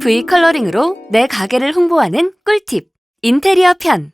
V 컬러링으로 내 가게를 홍보하는 꿀팁 인테리어 편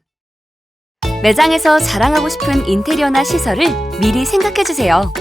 매장에서 자랑하고 싶은 인테리어나 시설을 미리 생각해 주세요.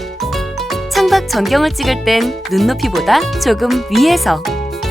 창밖 전경을 찍을 땐 눈높이보다 조금 위에서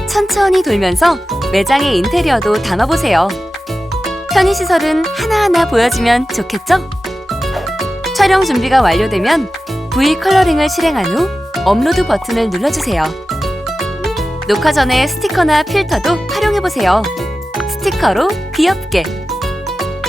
천천히 돌면서 매장의 인테리어도 담아보세요. 편의시설은 하나하나 보여주면 좋겠죠? 촬영 준비가 완료되면 V 컬러링을 실행한 후 업로드 버튼을 눌러주세요. 녹화 전에 스티커나 필터도 활용해보세요. 스티커로 귀엽게,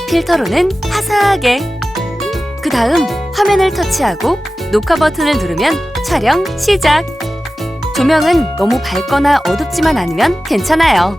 필터로는 화사하게. 그 다음 화면을 터치하고 녹화 버튼을 누르면 촬영 시작. 조명은 너무 밝거나 어둡지만 않으면 괜찮아요.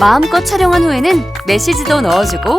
마음껏 촬영한 후에는 메시지도 넣어주고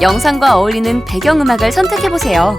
영상과 어울리는 배경음악을 선택해보세요.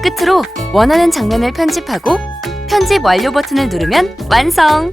끝으로 원하는 장면을 편집하고 편집 완료 버튼을 누르면 완성!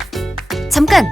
잠깐!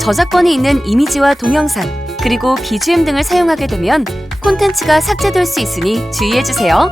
저작권이 있는 이미지와 동영상, 그리고 BGM 등을 사용하게 되면 콘텐츠가 삭제될 수 있으니 주의해주세요.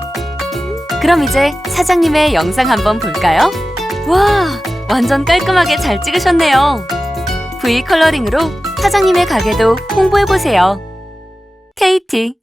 그럼 이제 사장님의 영상 한번 볼까요? 와, 완전 깔끔하게 잘 찍으셨네요. V 컬러링으로 사장님의 가게도 홍보해보세요. KT